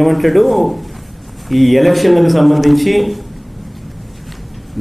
ఏమంటాడు? ఈ ఎలక్షన్లకు సంబంధించి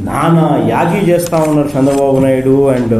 నానా యాగి చేస్తా ఉన్నారు చంద్రబాబు నాయుడు అండ్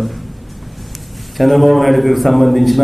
చంద్రబాబు నాయుడుకి సంబంధించిన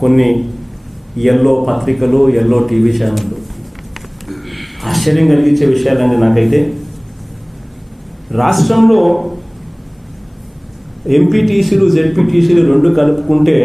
కొన్ని ఎల్లో పత్రికలు ఎల్లో టీవీ ఛానళ్ళు. ఆశ్చర్యం కలిగించే విషయాలండి నాకైతే. రాష్ట్రంలో ఎంపీటీసీలు జెడ్పీటీసీలు రెండు కలుపుకుంటే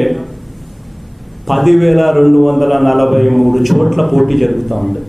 పదివేల రెండు వందల నలభై మూడు చోట్ల పోటీ జరుగుతూ ఉంది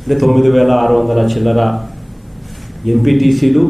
అంటే తొమ్మిది వేల ఆరు వందల చిల్లర ఎంపీటీసీలు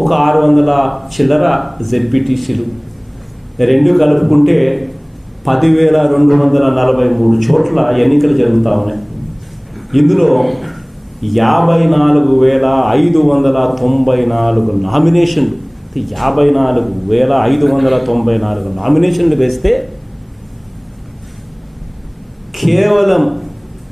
ఒక ఆరు వందల చిల్లర జెడ్పీటీసీలు. రెండు కలుపుకుంటే పదివేల రెండు వందల నలభై మూడు చోట్ల ఎన్నికలు జరుగుతూ ఉన్నాయి. ఇందులో యాభై నాలుగు వేల ఐదు వందల తొంభై నాలుగు నామినేషన్లు. యాభై నాలుగు వేల ఐదు వందల తొంభై నాలుగు నామినేషన్లు వేస్తే కేవలం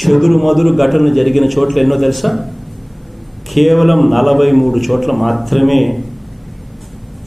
చెదురు మదురు ఘటనలు జరిగిన చోట్ల ఎన్నో తెలుసా? కేవలం నలభై మూడు చోట్ల మాత్రమే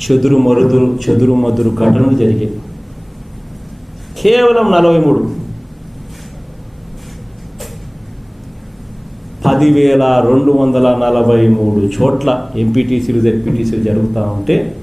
చెదురు మరుదురు చెదురు మదురు ఘటనలు జరిగాయి. కేవలం నలభై మూడు పదివేల రెండు వందల నలభై మూడు చోట్ల ఎంపీటీసీలు జెడ్పీటీసీలు జరుగుతూ ఉంటే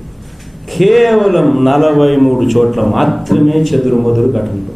కేవలం నలభై మూడు చోట్ల మాత్రమే చెదురు మధురు ఘటనలు.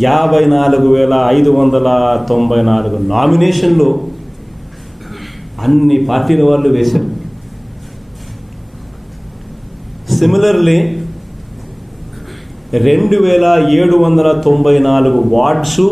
యాభై నాలుగు వేల ఐదు వందల తొంభై నాలుగు నామినేషన్లు అన్ని పార్టీల వాళ్ళు వేశారు. సిమిలర్లీ రెండు వేల ఏడు వందల తొంభై నాలుగు వార్డ్సు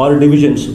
ఆర్ డివిజన్స్.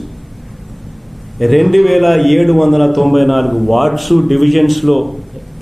రెండు వేల ఏడు వందల తొంభై నాలుగు వార్డ్స్ డివిజన్స్లో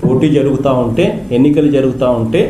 పోటీ జరుగుతూ ఉంటే ఎన్నికలు జరుగుతూ ఉంటే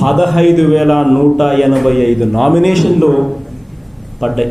పదహైదు వేల నూట ఎనభై ఐదు నామినేషన్లు పడ్డాయి.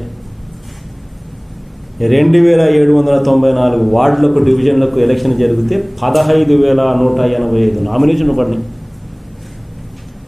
రెండు వేల ఏడు వందల తొంభై నాలుగు వార్డులకు డివిజన్లకు ఎలక్షన్ జరిగితే పదహైదు వేల నూట ఎనభై ఐదు నామినేషన్లు పడినాయి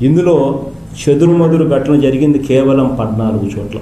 ఇందులో చెదురుమదురు ఘటన జరిగింది కేవలం పద్నాలుగు చోట్ల.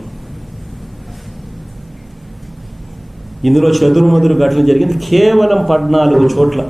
ఇందులో చెదురుమదురు ఘటన జరిగింది కేవలం పద్నాలుగు చోట్ల.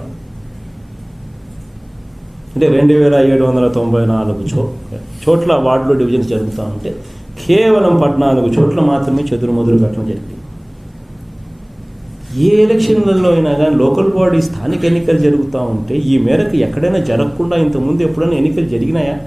అంటే రెండు వేల ఏడు వందల తొంభై నాలుగు చో చోట్ల వార్డులో డివిజన్స్ జరుగుతూ ఉంటే కేవలం పద్నాలుగు చోట్ల మాత్రమే చెదురుమదురు ఘటన జరిగింది. ఏ ఎలక్షన్లలో అయినా కానీ లోకల్ బాడీ స్థానిక ఎన్నికలు జరుగుతూ ఉంటే ఈ మేరకు ఎక్కడైనా జరగకుండా ఇంతకుముందు ఎప్పుడైనా ఎన్నికలు జరిగినాయా?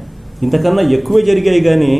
ఇంతకన్నా ఎక్కువే జరిగాయి కానీ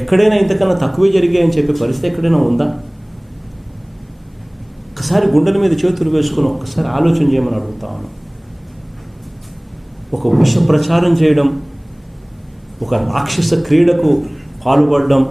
ఎక్కడైనా ఇంతకన్నా తక్కువే జరిగాయని చెప్పే పరిస్థితి ఎక్కడైనా ఉందా? ఒకసారి గుండెల మీద చేతులు వేసుకుని ఒక్కసారి ఆలోచన చేయమని అడుగుతా ఉన్నాను. ఒక విష ప్రచారం చేయడం ఒక రాక్షస క్రీడకు పాల్పడడం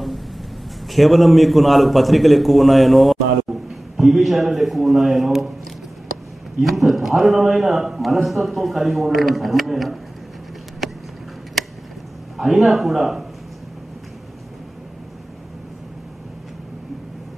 కేవలం మీకు నాలుగు పత్రికలు ఎక్కువ ఉన్నాయనో నాలుగు టీవీ ఛానల్ ఎక్కువ ఉన్నాయనో ఇంత దారుణమైన మనస్తత్వం కలిగి ఉండడం ధర్మమేనా? అయినా కూడా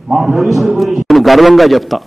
మా పోలీసుల గురించి నేను గర్వంగా చెప్తా.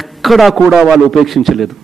ఎక్కడా కూడా వాళ్ళు ఉపేక్షించలేదు.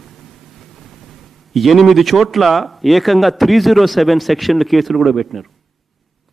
ఎనిమిది చోట్ల ఏకంగా త్రీ జీరో సెవెన్ సెక్షన్ల కేసులు కూడా పెట్టినారు.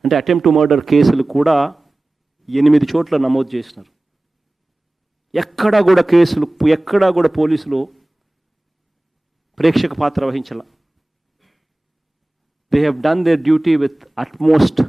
అంటే అటెంప్ట్ టు మర్డర్ కేసులు కూడా ఎనిమిది చోట్ల నమోదు చేసినారు. ఎక్కడా కూడా కేసులు ఎక్కడా కూడా పోలీసులు ప్రేక్షక పాత్ర వహించాల. They have done their duty with utmost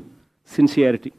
sincerity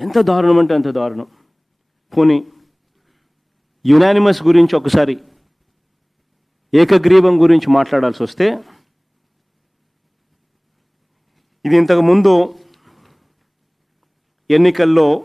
ఎంత దారుణం అంటే అంత దారుణం. పోనీ యునానిమస్ గురించి ఒకసారి ఏకగ్రీవం గురించి మాట్లాడాల్సి వస్తే ఇది ఇంతకు ముందు ఎన్నికల్లో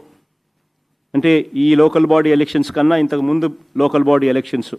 అంటే ఈ లోకల్ బాడీ ఎలక్షన్స్ కన్నా ఇంతకు ముందు లోకల్ బాడీ ఎలక్షన్స్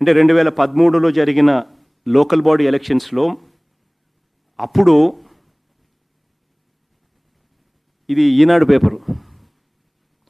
అంటే రెండు వేల పదమూడులో జరిగిన లోకల్ బాడీ ఎలక్షన్స్లో అప్పుడు ఇది ఈనాడు పేపరు.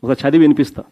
ఒక చదివి వినిపిస్తా.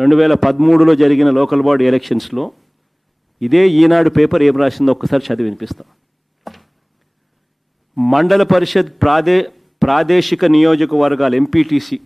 రెండు వేల పదమూడులో జరిగిన లోకల్ బాడీ ఎలక్షన్స్లో ఇదే ఈనాడు పేపర్ ఏం రాసిందో ఒక్కసారి చదివి వినిపిస్తాం. మండల పరిషత్ ప్రాదే ప్రాదేశిక నియోజకవర్గాల ఎంపీటీసీ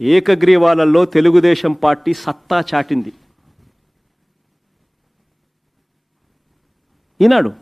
ఏకగ్రీవాలలో తెలుగుదేశం పార్టీ సత్తా చాటింది. ఈనాడు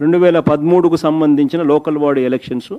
రెండు వేల పదమూడుకు సంబంధించిన లోకల్ బాడీ ఎలక్షన్స్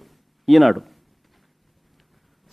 ఈనాడు.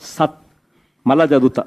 సత్ మళ్ళా చదువుతా.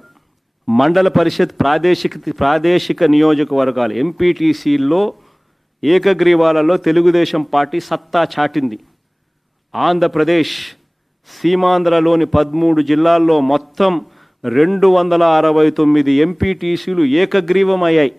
మండల పరిషత్ ప్రాదేశిక ప్రాదేశిక నియోజకవర్గాలు ఎంపీటీసీల్లో ఏకగ్రీవాలలో తెలుగుదేశం పార్టీ సత్తా చాటింది. ఆంధ్రప్రదేశ్ సీమాంధ్రలోని పదమూడు జిల్లాల్లో మొత్తం రెండు వందల అరవై తొమ్మిది ఎంపీటీసీలు ఏకగ్రీవమయ్యాయి.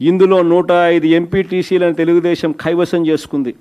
ఇందులో నూట ఐదు ఎంపీటీసీలను తెలుగుదేశం కైవసం చేసుకుంది.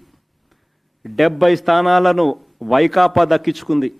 డెబ్బై స్థానాలను వైకాపా దక్కించుకుంది.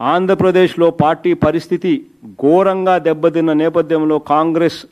ఆంధ్రప్రదేశ్లో పార్టీ పరిస్థితి ఘోరంగా దెబ్బతిన్న నేపథ్యంలో కాంగ్రెస్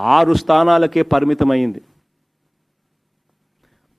ఆరు స్థానాలకే పరిమితమైంది.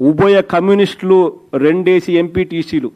ఉభయ కమ్యూనిస్టులు రెండేసి ఎంపీటీసీలు.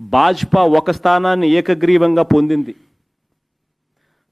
భాజపా ఒక స్థానాన్ని ఏకగ్రీవంగా పొందింది.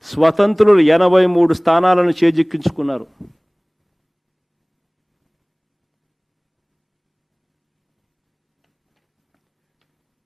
స్వతంత్రులు ఎనభై మూడు స్థానాలను చేజిక్కించుకున్నారు.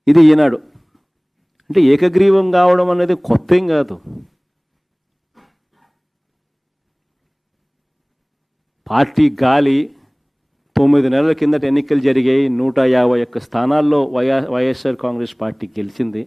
ఇది ఈనాడు. అంటే ఏకగ్రీవం కావడం అనేది కొత్త ఏం కాదు. పార్టీ గాలి తొమ్మిది నెలల కిందట ఎన్నికలు జరిగాయి. నూట యాభై ఒక్క స్థానాల్లో వైఆ వైఎస్ఆర్ కాంగ్రెస్ పార్టీ గెలిచింది.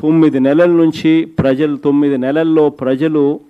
తొమ్మిది నెలల నుంచి ప్రజలు తొమ్మిది నెలల్లో ప్రజలు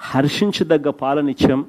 హర్షించదగ్గ పాలన ఇచ్చాం.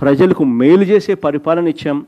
ప్రజలకు మేలు చేసే పరిపాలన ఇచ్చాం.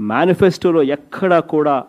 మేనిఫెస్టోలో ఎక్కడా కూడా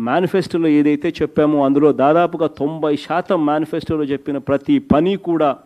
మేనిఫెస్టోలో ఏదైతే చెప్పామో అందులో దాదాపుగా తొంభై శాతం మేనిఫెస్టోలో చెప్పిన ప్రతి పని కూడా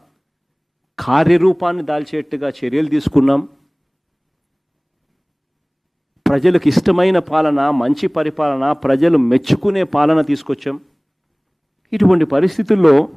కార్యరూపాన్ని దాల్చేట్టుగా చర్యలు తీసుకున్నాం. ప్రజలకు ఇష్టమైన పాలన మంచి పరిపాలన ప్రజలు మెచ్చుకునే పాలన తీసుకొచ్చాం. ఇటువంటి పరిస్థితుల్లో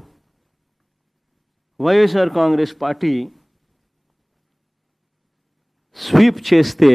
వైఎస్ఆర్ కాంగ్రెస్ పార్టీ స్వీప్ చేస్తే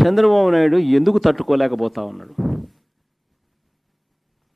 చంద్రబాబు నాయుడు ఎందుకు తట్టుకోలేకపోతా ఉన్నాడు?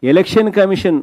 ఎలక్షన్ కమిషన్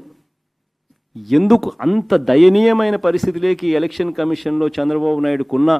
ఎందుకు అంత దయనీయమైన పరిస్థితిలోకి ఎలక్షన్ కమిషన్లో చంద్రబాబు నాయుడుకున్న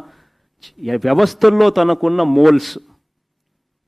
వ్యవస్థల్లో తనకున్న మోల్స్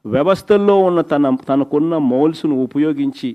వ్యవస్థల్లో ఉన్న తన తనకున్న మోల్స్ను ఉపయోగించి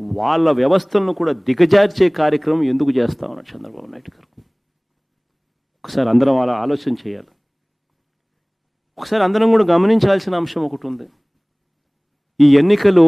వాళ్ళ వ్యవస్థలను కూడా దిగజార్చే కార్యక్రమం ఎందుకు చేస్తా ఉన్నాడు చంద్రబాబు నాయుడు గారు? ఒకసారి అందరం అలా ఆలోచన చేయాలి. ఒకసారి అందరం కూడా గమనించాల్సిన అంశం ఒకటి ఉంది. ఈ ఎన్నికలు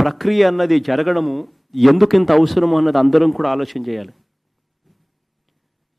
ప్రక్రియ అన్నది జరగడము ఎందుకు ఇంత అవసరము అన్నది అందరం కూడా ఆలోచన చేయాలి.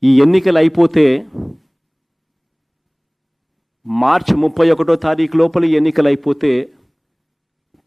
ఈ ఎన్నికలు అయిపోతే మార్చి ముప్పై ఒకటో తారీఖు లోపల ఎన్నికలు అయిపోతే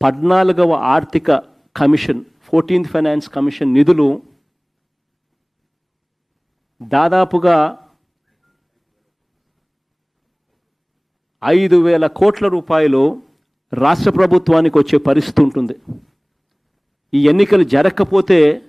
పద్నాలుగవ ఆర్థిక కమిషన్ ఫోర్టీన్త్ ఫైనాన్స్ కమిషన్ నిధులు దాదాపుగా ఐదు వేల కోట్ల రూపాయలు రాష్ట్ర ప్రభుత్వానికి వచ్చే పరిస్థితి ఉంటుంది. ఈ ఎన్నికలు జరగకపోతే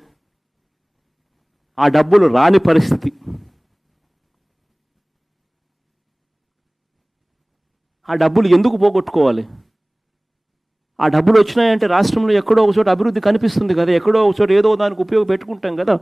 ఆ డబ్బులు రాని పరిస్థితి. ఆ డబ్బులు ఎందుకు పోగొట్టుకోవాలి? ఆ డబ్బులు వచ్చినాయంటే రాష్ట్రంలో ఎక్కడో ఒక చోట అభివృద్ధి కనిపిస్తుంది కదా ఎక్కడో ఒక చోట ఏదో దానికి ఉపయోగపెట్టుకుంటాం కదా.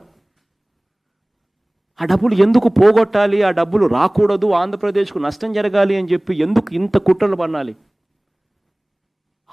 ఆ డబ్బులు ఎందుకు పోగొట్టాలి? ఆ డబ్బులు రాకూడదు ఆంధ్రప్రదేశ్కు నష్టం జరగాలి అని చెప్పి ఎందుకు ఇంత కుట్రలు పన్నాలి?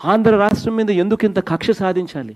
ఆంధ్ర రాష్ట్రం మీద ఎందుకు ఇంత కక్ష సాధించాలి?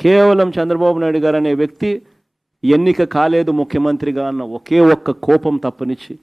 కేవలం చంద్రబాబు నాయుడు గారు అనే వ్యక్తి ఎన్నిక కాలేదు ముఖ్యమంత్రిగా అన్న ఒకే ఒక్క కోపం తప్పనిచ్చి.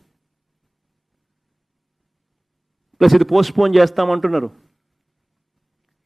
ప్లస్ ఇది పోస్ట్పోన్ చేస్తామంటున్నారు.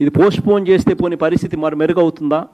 ఇది పోస్ట్పోన్ చేస్తే పోని పరిస్థితి మరి మెరుగవుతుందా?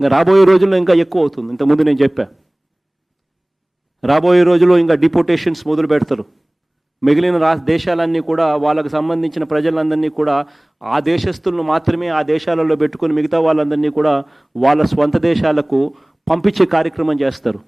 ఇంకా రాబోయే రోజుల్లో ఇంకా ఎక్కువ అవుతుంది. ఇంతకుముందు నేను చెప్పా. రాబోయే రోజుల్లో ఇంకా డిపోటేషన్స్ మొదలు పెడతారు. మిగిలిన రా దేశాలన్నీ కూడా వాళ్ళకు సంబంధించిన ప్రజలందరినీ కూడా ఆ దేశస్తులను మాత్రమే ఆ దేశాలలో పెట్టుకుని మిగతా వాళ్ళందరినీ కూడా వాళ్ళ స్వంత దేశాలకు పంపించే కార్యక్రమం చేస్తారు.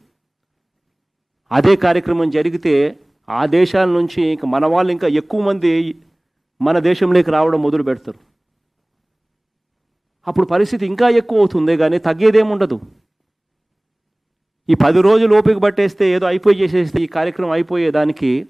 అదే కార్యక్రమం జరిగితే ఆ దేశాల నుంచి ఇంకా మన వాళ్ళు ఇంకా ఎక్కువ మంది మన దేశంలోకి రావడం మొదలు పెడతారు. అప్పుడు పరిస్థితి ఇంకా ఎక్కువ అవుతుంది కానీ తగ్గేదేముండదు. ఈ పది రోజులు ఓపిక పట్టేస్తే ఏదో అయిపోయి చేసేస్తే ఈ కార్యక్రమం అయిపోయేదానికి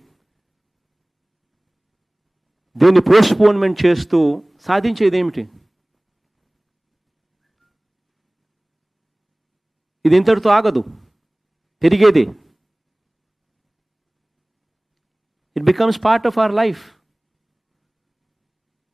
దీన్ని పోస్ట్పోన్మెంట్ చేస్తూ సాధించేది ఏమిటి? ఇది ఇంతటితో ఆగదు. పెరిగేది. It becomes part of our life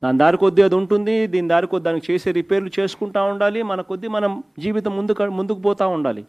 దాని దారి కొద్దీ అది ఉంటుంది దీని దారి కొద్ది దానికి చేసే రిపేర్లు చేసుకుంటూ ఉండాలి. మన కొద్దీ మనం జీవితం ముందుకు ముందుకు పోతూ ఉండాలి.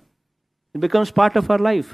It becomes part of our life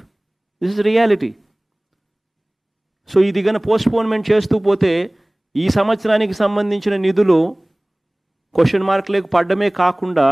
this is reality so ఇది కనుక పోస్ట్పోన్మెంట్ చేస్తూ పోతే ఈ సంవత్సరానికి సంబంధించిన నిధులు క్వశ్చన్ మార్క్లకు పడ్డమే కాకుండా